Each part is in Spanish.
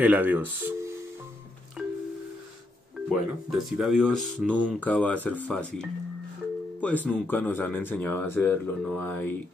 El adiós. Bueno, decir adiós nunca va a ser fácil, pues nunca nos han enseñado a hacerlo, no hay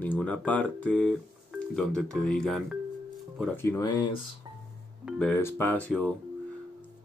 ninguna parte donde te digan, por aquí no es, ve despacio,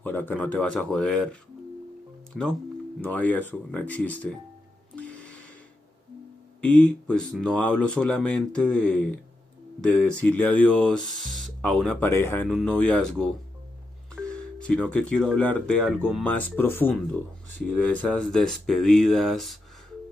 por acá no te vas a joder. No, no hay eso, no existe. Y pues no hablo solamente de, de decirle adiós a una pareja en un noviazgo, sino que quiero hablar de algo más profundo, ¿sí? de esas despedidas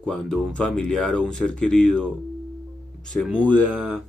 cuando un familiar o un ser querido se muda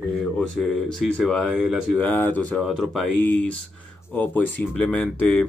eh, o se, si se va de la ciudad o se va a otro país o pues simplemente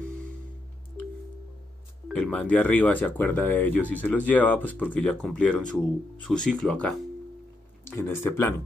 el man de arriba se acuerda de ellos y se los lleva pues porque ya cumplieron su, su ciclo acá en este plano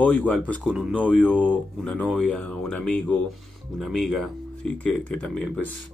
o igual pues con un novio, una novia, un amigo, una amiga, ¿sí? que, que también pues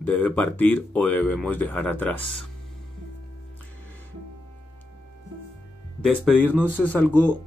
debe partir o debemos dejar atrás. Despedirnos es algo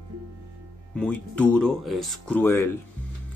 muy duro, es cruel,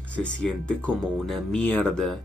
se siente como una mierda,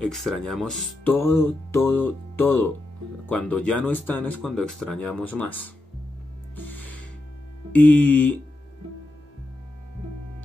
extrañamos todo, todo, todo. Cuando ya no están es cuando extrañamos más. Y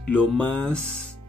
lo más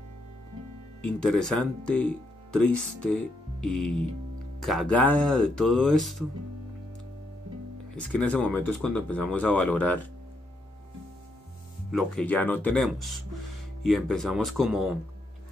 interesante, triste y cagada de todo esto es que en ese momento es cuando empezamos a valorar lo que ya no tenemos. Y empezamos como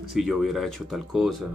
si yo hubiera hecho tal cosa,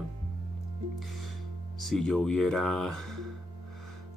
si yo hubiera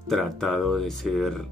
tratado de ser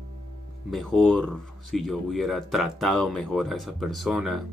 mejor, si yo hubiera tratado mejor a esa persona,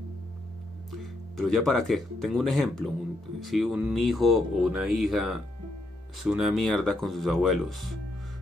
pero ya para qué, tengo un ejemplo, si un hijo o una hija es una mierda con sus abuelos,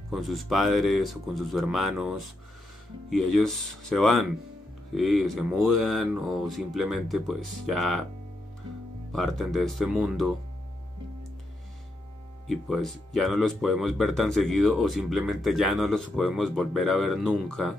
con sus padres o con sus hermanos, y ellos se van, se mudan o simplemente pues ya parten de este mundo y pues ya no los podemos ver tan seguido o simplemente ya no los podemos volver a ver nunca.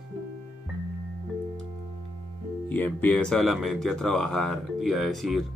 Y empieza la mente a trabajar y a decir,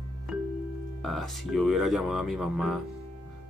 ah, si yo hubiera llamado a mi mamá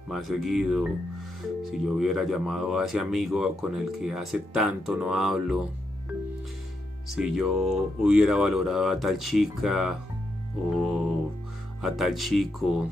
más seguido, si yo hubiera llamado a ese amigo con el que hace tanto no hablo, si yo hubiera valorado a tal chica o a tal chico,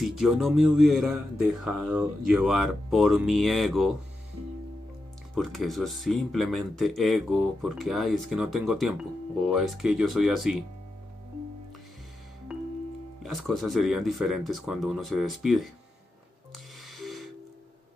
si yo no me hubiera dejado llevar por mi ego, porque eso es simplemente ego, porque, ay, es que no tengo tiempo, o es que yo soy así. Las cosas serían diferentes cuando uno se despide.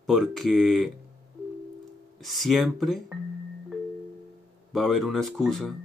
Porque siempre va a haber una excusa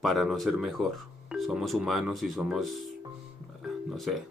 para no ser mejor. Somos humanos y somos, no sé,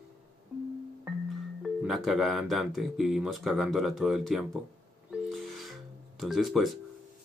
una cagada andante, vivimos cagándola todo el tiempo. Entonces, pues,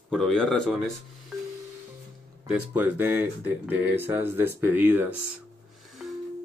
por obvias razones, después de, esas despedidas,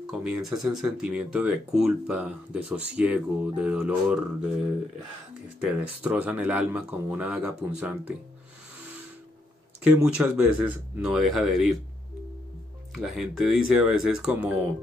comienza ese sentimiento de culpa, de sosiego, de dolor, de, que te destrozan el alma como una daga punzante, que muchas veces no deja de herir. La gente dice a veces como,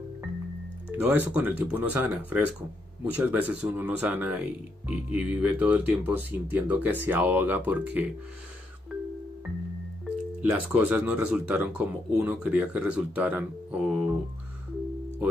no, eso con el tiempo no sana, fresco muchas veces uno no sana y, vive todo el tiempo sintiendo que se ahoga porque las cosas no resultaron como uno quería que resultaran o,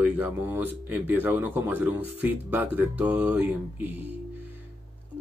digamos empieza uno como a hacer un feedback de todo y, y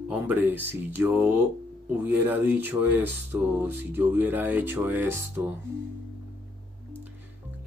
hombre si yo hubiera dicho esto si yo hubiera hecho esto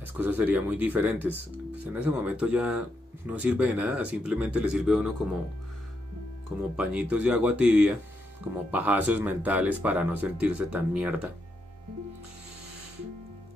las cosas serían muy diferentes. Pues en ese momento ya no sirve de nada, simplemente le sirve a uno como, como pañitos de agua tibia, como pajazos mentales para no sentirse tan mierda.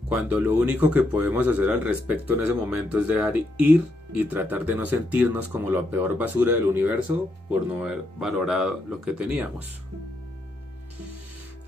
Cuando lo único que podemos hacer al respecto en ese momento es dejar ir y tratar de no sentirnos como la peor basura del universo por no haber valorado lo que teníamos.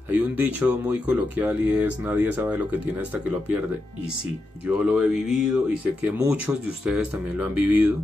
Hay un dicho muy coloquial y es nadie sabe lo que tiene hasta que lo pierde. Y sí, yo lo he vivido y sé que muchos de ustedes también lo han vivido.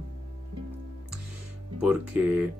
Porque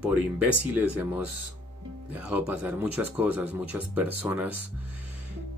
por imbéciles hemos dejado pasar muchas cosas, muchas personas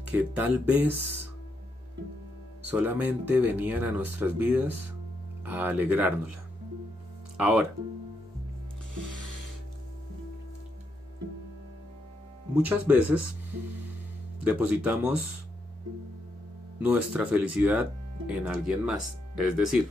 que tal vez solamente venían a nuestras vidas a alegrárnosla. Ahora, muchas veces depositamos nuestra felicidad en alguien más. Es decir,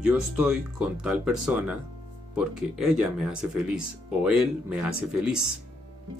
yo estoy con tal persona porque ella me hace feliz o él me hace feliz.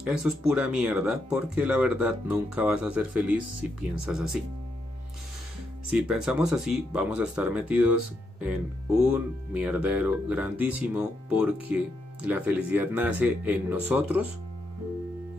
Eso es pura mierda porque la verdad nunca vas a ser feliz si piensas así. Si pensamos así, vamos a estar metidos en un mierdero grandísimo porque la felicidad nace en nosotros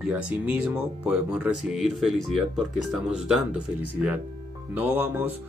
y asimismo podemos recibir felicidad porque estamos dando felicidad. No vamos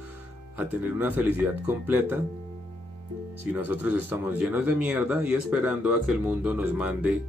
a tener una felicidad completa si nosotros estamos llenos de mierda y esperando a que el mundo nos mande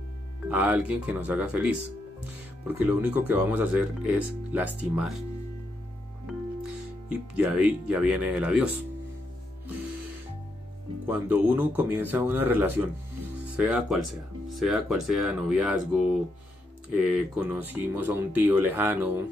a alguien que nos haga feliz. Porque lo único que vamos a hacer es lastimar. Y ya ya viene el adiós. Cuando uno comienza una relación, sea cual sea, sea cual sea noviazgo, conocimos a un tío lejano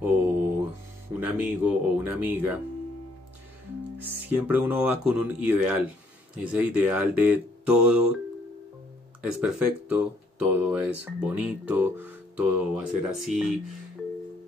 o un amigo o una amiga, siempre uno va con un ideal. Ese ideal de todo es perfecto, todo es bonito, todo va a ser así,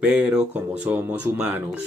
pero como somos humanos,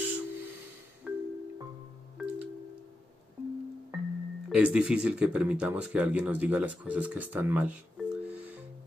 es difícil que permitamos que alguien nos diga las cosas que están mal.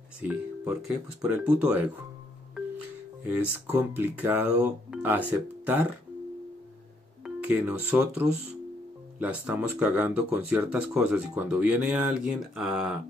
¿Sí? ¿Por qué? Pues por el puto ego. Es complicado aceptar que nosotros la estamos cagando con ciertas cosas y cuando viene alguien a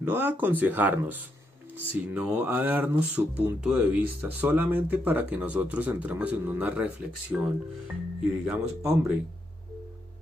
no a aconsejarnos, sino a darnos su punto de vista, solamente para que nosotros entremos en una reflexión y digamos, hombre,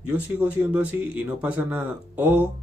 yo sigo siendo así y no pasa nada, o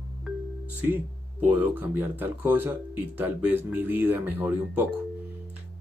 sí, puedo cambiar tal cosa y tal vez mi vida mejore un poco.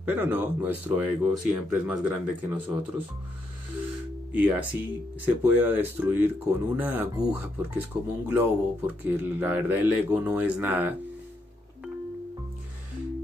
Pero no, nuestro ego siempre es más grande que nosotros y así se pueda destruir con una aguja porque es como un globo, porque la verdad el ego no es nada.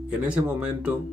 En ese momento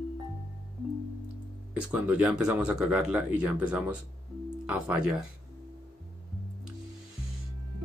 es cuando ya empezamos a cagarla y ya empezamos a fallar.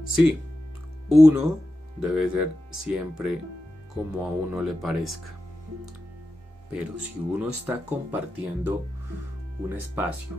Sí, uno debe ser siempre como a uno le parezca. Pero si uno está compartiendo un espacio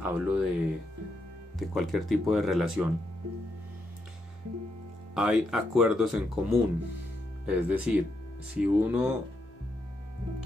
hablo de, de cualquier tipo de relación, hay acuerdos en común. Es decir, si uno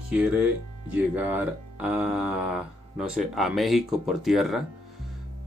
quiere llegar a, no sé, a México por tierra,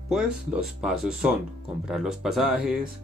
pues los pasos son comprar los pasajes,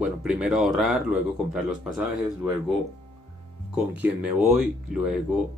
bueno, primero ahorrar, luego comprar los pasajes, luego con quién me voy, luego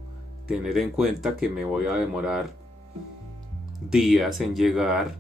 tener en cuenta que me voy a demorar días en llegar,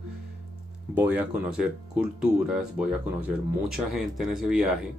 voy a conocer culturas, voy a conocer mucha gente en ese viaje.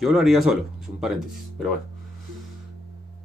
Yo lo haría solo, es un paréntesis, pero bueno.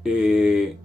Eh,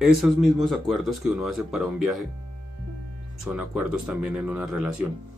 esos mismos acuerdos que uno hace para un viaje son acuerdos también en una relación.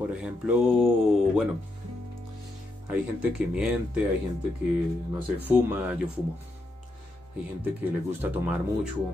Por ejemplo, bueno, hay gente que miente, hay gente que, no se fuma, yo fumo. Hay gente que le gusta tomar mucho.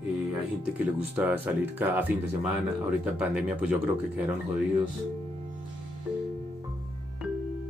Eh, hay gente que le gusta salir cada fin de semana. Ahorita en pandemia pues yo creo que quedaron jodidos.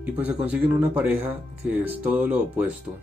Y pues se consiguen una pareja que es todo lo opuesto.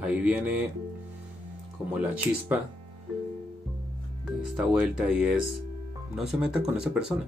Ahí viene como la chispa de esta vuelta y es no se meta con esa persona.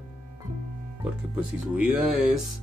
Porque pues si su vida es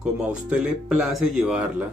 como a usted le place llevarla,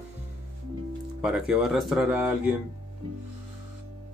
¿para qué va a arrastrar a alguien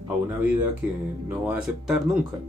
a una vida que no va a aceptar nunca?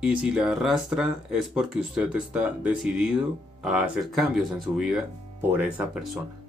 Y si le arrastra es porque usted está decidido a hacer cambios en su vida por esa persona.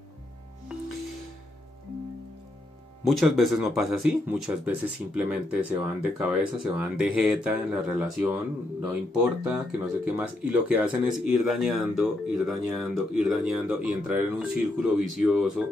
Muchas veces no pasa así, muchas veces simplemente se van de cabeza, se van de jeta en la relación, no importa, que no sé qué más, y lo que hacen es ir dañando, ir dañando, ir dañando y entrar en un círculo vicioso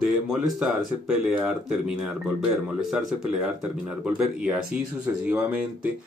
de molestarse, pelear, terminar, volver, molestarse, pelear, terminar, volver, y así sucesivamente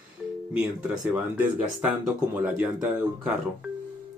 mientras se van desgastando como la llanta de un carro,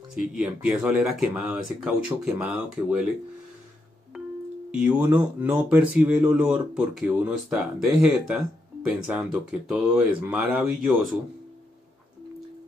¿sí? y empiezo a oler a quemado, ese caucho quemado que huele y uno no percibe el olor porque uno está de jeta pensando que todo es maravilloso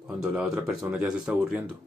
cuando la otra persona ya se está aburriendo,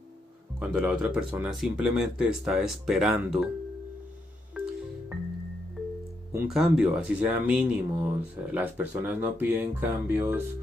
cuando la otra persona simplemente está esperando un cambio, así sea mínimo, las personas no piden cambios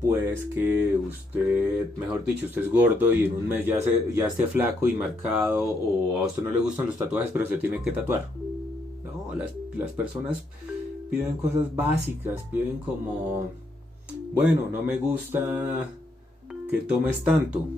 pues que usted, mejor dicho, usted es gordo y en un mes ya, se, ya esté flaco y marcado o a usted no le gustan los tatuajes pero se tiene que tatuar. Las, las personas piden cosas básicas, piden como, bueno, no me gusta que tomes tanto.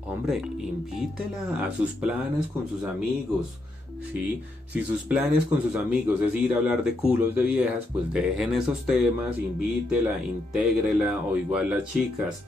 Hombre, invítela a sus planes con sus amigos. ¿sí? Si sus planes con sus amigos es ir a hablar de culos de viejas, pues dejen esos temas, invítela, intégrela o igual las chicas.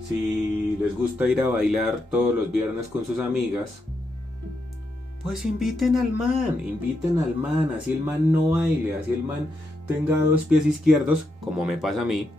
Si les gusta ir a bailar todos los viernes con sus amigas, pues inviten al man, inviten al man, así el man no baile, así el man tenga dos pies izquierdos, como me pasa a mí,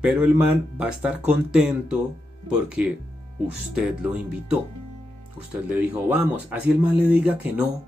pero el man va a estar contento porque usted lo invitó. Usted le dijo, vamos, así el man le diga que no.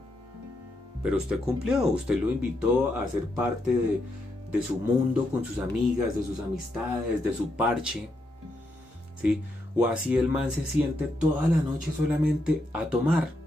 Pero usted cumplió, usted lo invitó a ser parte de, de su mundo con sus amigas, de sus amistades, de su parche. ¿Sí? O así el man se siente toda la noche solamente a tomar.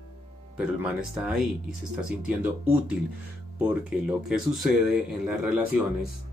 Pero el man está ahí y se está sintiendo útil. Porque lo que sucede en las relaciones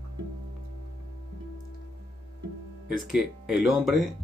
es que el hombre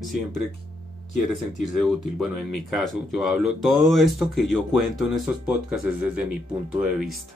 siempre quiere sentirse útil. Bueno, en mi caso, yo hablo todo esto que yo cuento en estos podcasts es desde mi punto de vista.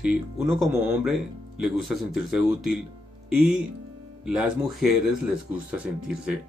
¿Sí? Uno como hombre le gusta sentirse útil y las mujeres les gusta sentirse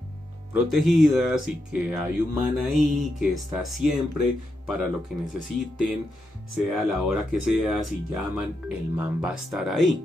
protegidas y que hay un man ahí que está siempre para lo que necesiten, sea la hora que sea, si llaman, el man va a estar ahí.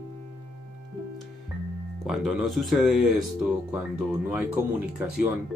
Cuando no sucede esto, cuando no hay comunicación,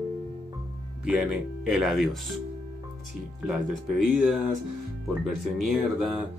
viene el adiós. ¿sí? Las despedidas, volverse mierda,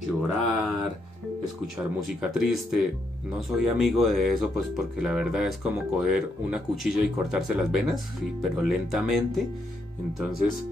llorar, escuchar música triste. No soy amigo de eso, pues porque la verdad es como coger una cuchilla y cortarse las venas, ¿sí? pero lentamente. Entonces,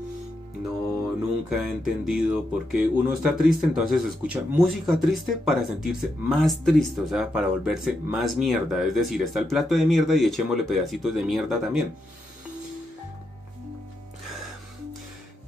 no nunca he entendido por qué uno está triste, entonces escucha música triste para sentirse más triste, o sea, para volverse más mierda. Es decir, está el plato de mierda y echémosle pedacitos de mierda también.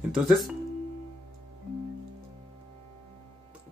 Entonces,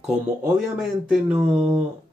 como obviamente no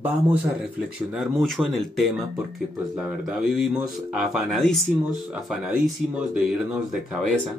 vamos a reflexionar mucho en el tema porque pues la verdad vivimos afanadísimos, afanadísimos de irnos de cabeza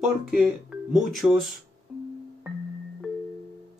porque muchos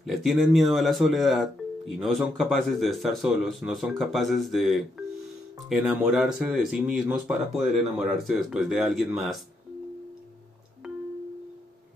le tienen miedo a la soledad y no son capaces de estar solos, no son capaces de enamorarse de sí mismos para poder enamorarse después de alguien más.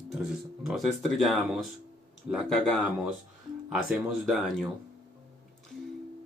Entonces nos estrellamos, la cagamos, hacemos daño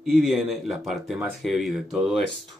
y viene la parte más heavy de todo esto.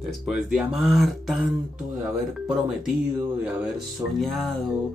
Después de amar tanto, de haber prometido, de haber soñado,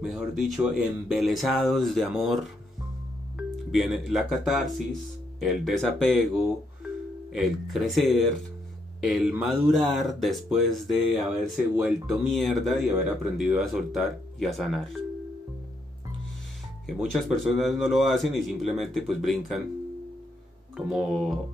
mejor dicho, embelesados de amor, viene la catarsis, el desapego, el crecer, el madurar después de haberse vuelto mierda y haber aprendido a soltar y a sanar. Que muchas personas no lo hacen y simplemente pues brincan como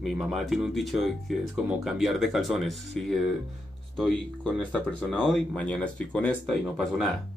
mi mamá tiene un dicho que es como cambiar de calzones. ¿sí? Eh, estoy con esta persona hoy, mañana estoy con esta y no pasó nada.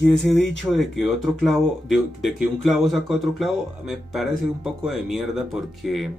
Y ese dicho de que otro clavo, de, que un clavo saca otro clavo, me parece un poco de mierda porque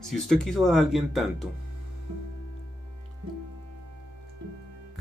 si usted quiso a alguien tanto,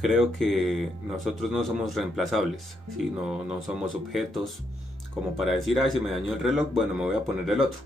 creo que nosotros no somos reemplazables, ¿sí? no, no somos objetos como para decir, ay, se me dañó el reloj, bueno, me voy a poner el otro.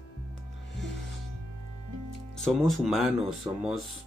Somos humanos, somos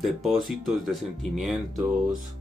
depósitos de sentimientos,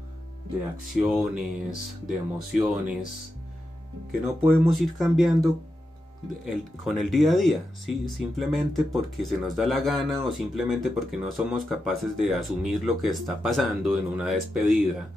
de acciones, de emociones, que no podemos ir cambiando con el día a día, ¿sí? simplemente porque se nos da la gana o simplemente porque no somos capaces de asumir lo que está pasando en una despedida.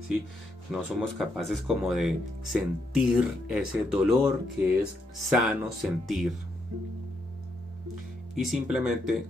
¿sí? no somos capaces como de sentir ese dolor que es sano sentir. Y simplemente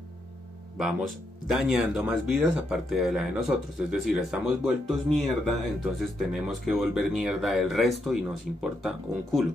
vamos dañando más vidas aparte de la de nosotros. Es decir, estamos vueltos mierda, entonces tenemos que volver mierda el resto y nos importa un culo.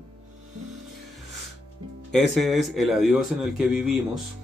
Ese es el adiós en el que vivimos.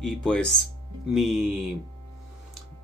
Y pues mi,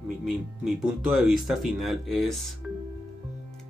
mi, punto de vista final es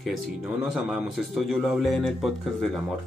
que si no nos amamos, esto yo lo hablé en el podcast del amor,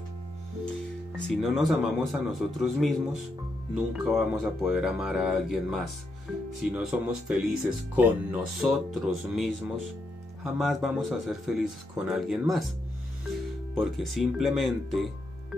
si no nos amamos a nosotros mismos, nunca vamos a poder amar a alguien más. Si no somos felices con nosotros mismos, jamás vamos a ser felices con alguien más. Porque simplemente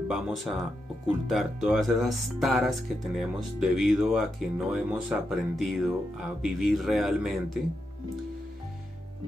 vamos a ocultar todas esas taras que tenemos debido a que no hemos aprendido a vivir realmente.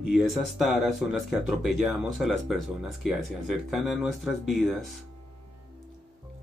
Y esas taras son las que atropellamos a las personas que se acercan a nuestras vidas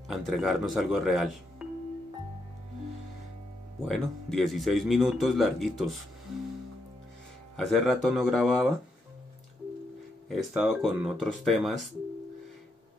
a entregarnos algo real. Bueno, 16 minutos larguitos. Hace rato no grababa. He estado con otros temas.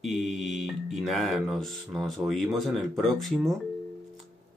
Y, nada, nos, nos oímos en el próximo.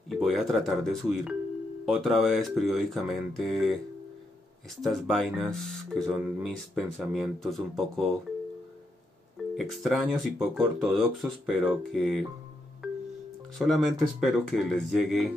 Y voy a tratar de subir otra vez periódicamente estas vainas que son mis pensamientos un poco extraños y poco ortodoxos, pero que solamente espero que les llegue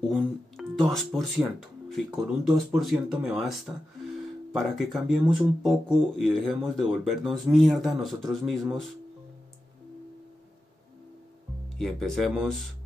un 2%. Si con un 2% me basta para que cambiemos un poco y dejemos de volvernos mierda a nosotros mismos y empecemos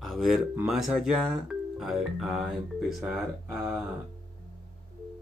a ver más allá, a, a empezar a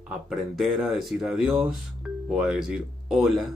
aprender a decir adiós o a decir hola,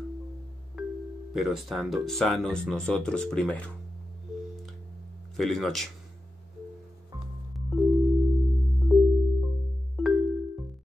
pero estando sanos nosotros primero. Feliz noche.